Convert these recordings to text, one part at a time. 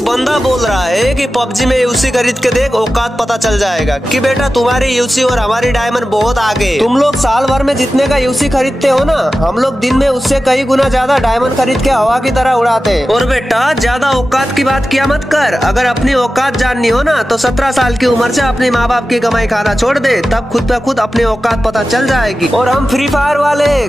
बंदा बोल रहा है कि पबजी में यूसी खरीद के देख, औकात पता चल जाएगा कि बेटा तुम्हारी यूसी और हमारी डायमंड बहुत आगे तुम लोग साल भर में जितने का यूसी खरीदते हो ना, हम लोग दिन में उससे कई गुना ज़्यादा डायमंड खरीद के हवा की तरह उड़ाते हैं। और बेटा, ज़्यादा औकात की बात किया मत कर। अगर अपनी औकात जाननी हो ना तो सत्रह साल की उम्र से अपने माँ बाप की कमाई खाना छोड़ दे, तब खुद ब खुद अपनी औकात पता चल जाएगी। और हम फ्री फायर वाले,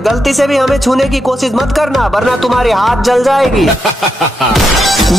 गलती से भी हमें छूने की कोशिश मत करना, वरना तुम्हारी हाथ जल जाएगी।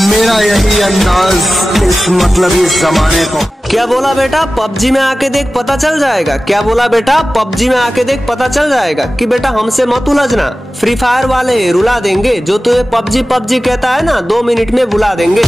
मेरा यही अंदाज। इस मतलब इस जमाने को। क्या बोला बेटा? पबजी में आके देख पता चल जाएगा। क्या बोला बेटा? पबजी में आके देख पता चल जाएगा कि बेटा हमसे मत उलझना। फ्री फायर वाले रुला देंगे। जो तुझे पबजी पबजी कहता है ना दो मिनट में बुला देंगे।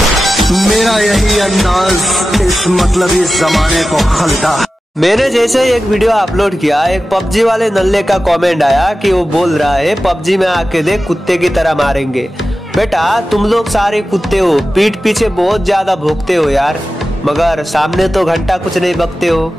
मेरा यही अंदाज। इस मतलब इस जमाने को खलता। मैंने जैसे ही एक वीडियो अपलोड किया एक पबजी वाले नल्ले का कमेंट आया कि वो बोल रहा है पबजी में आके देख कुत्ते की तरह मारेंगे। बेटा तुम लोग सारे कुत्ते हो। पीठ पीछे बहुत ज़्यादा भोगते हो यार। मगर सामने तो घंटा कुछ नहीं बकते हो।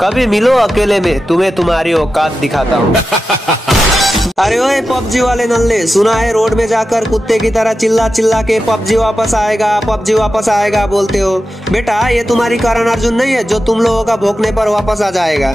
कभी मिलो अकेले में तुम्हें तुम्हारी औकात दिखाता हूँ। अरे ओए पबजी वाले नल्ले सुना है रोड में जाकर कुत्ते की तरह चिल्ला चिल्ला के पबजी वापस आएगा पबजी वापस आएगा बोलते हो। बेटा ये तुम्हारी कारण अर्जुन नहीं है जो तुम लोगों का भोगने पर वापस आ जाएगा।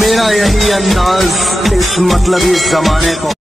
मेरा यही अंदाज इस मतलब इस जमाने को।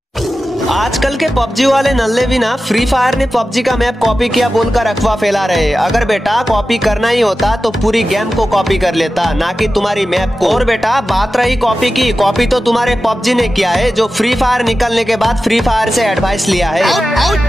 आजकल के पबजी वाले नल्ले भी ना फ्री फायर ने पबजी का मैप कॉपी किया बोलकर अफवाह फैला रहे अगर बेटा कॉपी करना ही होता तो पूरी गेम को कॉपी कर लेता ना कि तुम्हारी मैप को। और बेटा बात रही कॉपी की। कॉपी तो तुम्हारे पबजी ने किया है जो फ्री फायर निकलने के बाद फ्री फायर से एडवाइस लिया है।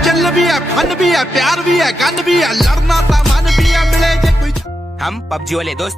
चल भी है फन भी है प्यार भी है गन भी है लड़ना सामान भी है मिले हम पबजी वाले दोस्त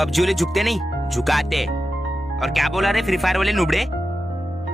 पबजी वाले झुकते नहीं झुकाते। और क्या बोला रहे फ्री फायर वाले नुबड़े?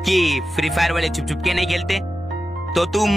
कि फ्री फायर वाले छुप छुप के नहीं खेलते? तो तुम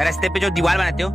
रास्ते पे जो दीवार बनाते हो,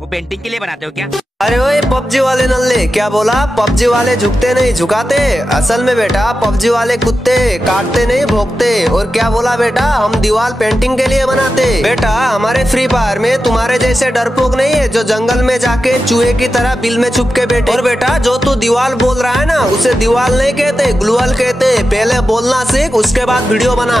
वो पेंटिंग के लिए बनाते हो क्या? अरे ओए पबजी वाले नल्ले क्या बोला? पबजी वाले झुकते नहीं झुकाते। असल में बेटा पबजी वाले कुत्ते काटते नहीं भोगते और क्या बोला बेटा? हम दीवार पेंटिंग के लिए बनाते। बेटा हमारे फ्री फायर में तुम्हारे जैसे डरपोक नहीं है जो जंगल में जाके चूहे की तरह बिल में छुप के बैठे। और बेटा जो तू दीवार बोल रहा है ना उसे दीवार नहीं कहते ग्लूअल कहते। पहले बोलना सीख उसके बाद वीडियो बना।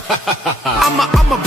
I'm a, I'm a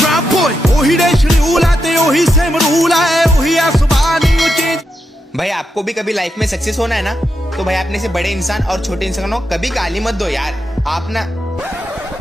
भाई आपको भी कभी लाइफ में सक्सेस होना है ना तो भाई अपने से बड़े इंसान और छोटे इंसानों को कभी गाली मत दो यार। आप ना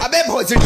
अबे भोसड़ी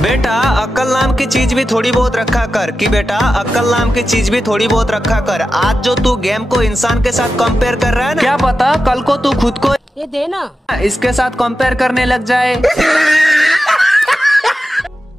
बेटा अक्कल नाम की चीज़ भी थोड़ी बहुत रखा कर। कि बेटा अक्कल नाम की चीज़ भी थोड़ी बहुत रखा कर। आज जो तू गेम को इंसान के साथ कंपेयर कर रहा है ना क्या पता कल को तू खुद को ये देना इसके साथ कंपेयर करने लग जाए।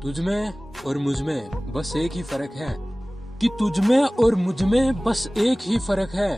तुझ में और मुझमें बस एक ही फ़र्क है। कि तुझ में और मुझमें बस एक ही फ़र्क है।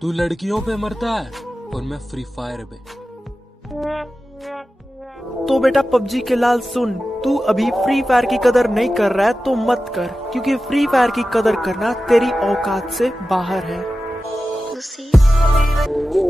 तू लड़कियों पे मरता है और मैं फ्री फायर पे। तो बेटा, पबजी के लाल सुन, तू अभी फ्री फायर की कदर नहीं कर रहा है तो मत कर, क्योंकि फ्री फायर की कदर करना तेरी औकात से बाहर है।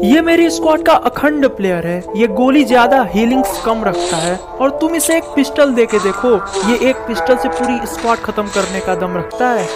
ये मेरी स्क्वाड का अखंड प्लेयर है। ये गोली ज़्यादा हीलिंग कम रखता है। और तुम इसे एक पिस्टल दे के देखो। ये एक पिस्टल से पूरी स्क्वाड खत्म करने का दम रखता है।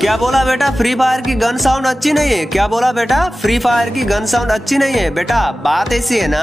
क्या बोला बेटा? फ्री फायर की गन साउंड अच्छी नहीं है। क्या बोला बेटा? फ्री फायर की गन साउंड अच्छी नहीं है। बेटा, बात ऐसी है ना,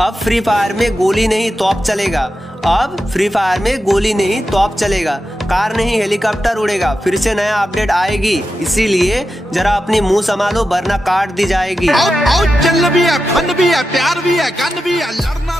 अब फ्री फायर में गोली नहीं तोप चलेगा। अब फ्री फायर में गोली नहीं तोप चलेगा। कार नहीं हेलीकॉप्टर उड़ेगा। फिर से नया अपडेट आएगी। इसीलिए जरा अपनी मुँह संभालो, वरना काट दी जाएगी। और और चल भी है भी है, प्यार भी है गन भी है, लड़ना